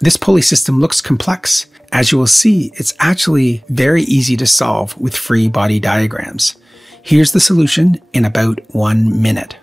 This pulley system looks complex. As you will see, it's actually very easy to solve with free body diagrams. Here's the solution in about one minute.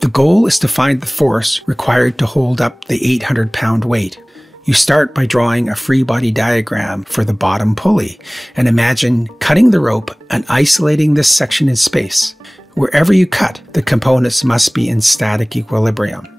The goal is to find the force required to hold up the 800 pound weight. You start by drawing a free body diagram for the bottom pulley and imagine cutting the rope and isolating this section in space. Wherever you cut, the components must be in static equilibrium.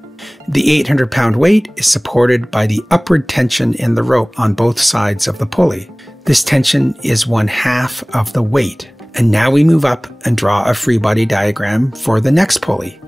The 800 pound weight is supported by the upward tension in the rope on both sides of the pulley. This tension is one half of the weight. And now we move up and draw a free body diagram for the next pulley.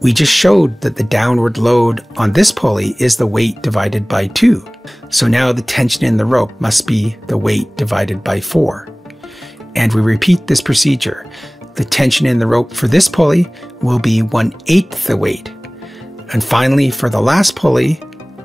We just showed that the downward load on this pulley is the weight divided by 2. So now the tension in the rope must be the weight divided by 4. And we repeat this procedure. The tension in the rope for this pulley will be 1 eighth the weight. And finally, for the last pulley,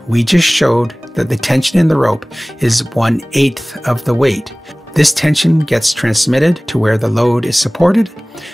we just showed that the tension in the rope is 1 eighth of the weight. This tension gets transmitted to where the load is supported,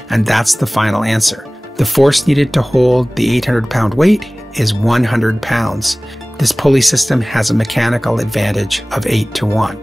and that's the final answer. The force needed to hold the 800 pound weight is 100 pounds. This pulley system has a mechanical advantage of 8 to 1.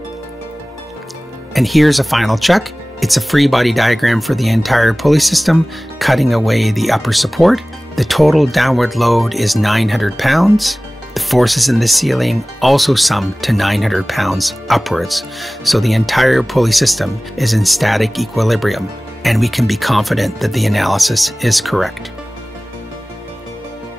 And here's a final check. It's a free body diagram for the entire pulley system, cutting away the upper support. The total downward load is 900 pounds. The forces in the ceiling also sum to 900 pounds upwards, so the entire pulley system is in static equilibrium and we can be confident that the analysis is correct.